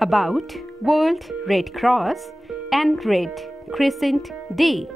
about World Red Cross and Red Crescent Day.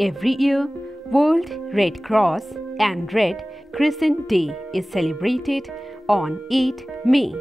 Every year, World Red Cross and Red Crescent Day is celebrated on 8 May.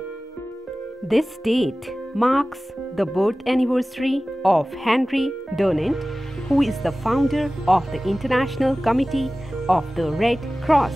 This date marks the birth anniversary of Henry Dunant, who is the founder of the International Committee of the Red Cross.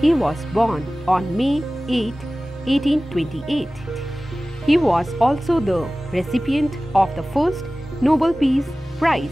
He was born on May 8, 1828. He was also the recipient of the first Nobel Peace Prize.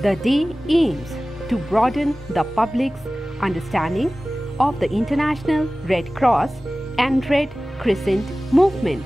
The day aims to broaden the public's understanding of the International Red Cross and Red Crescent movement.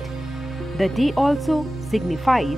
The day also signifies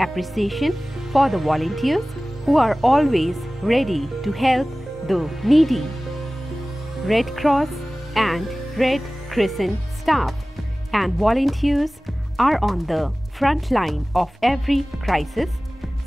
appreciation for the volunteers who are always ready to help the needy. Red Cross and Red Crescent staff and volunteers are on the front line of every crisis,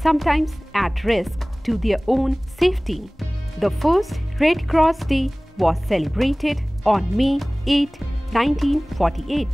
sometimes at risk to their own safety. The first Red Cross Day was celebrated on May 8, 1948.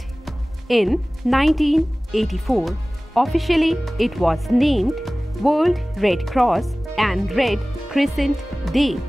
In 1984, officially it was named World Red Cross and Red Crescent Day.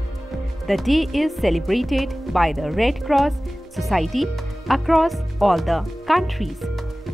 The day is celebrated by the Red Cross Society across all the countries.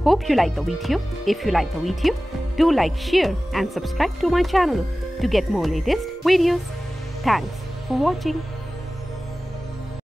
Hope you like the video. If you like the video, do like, share and subscribe to my channel to get more latest videos. Thanks for watching.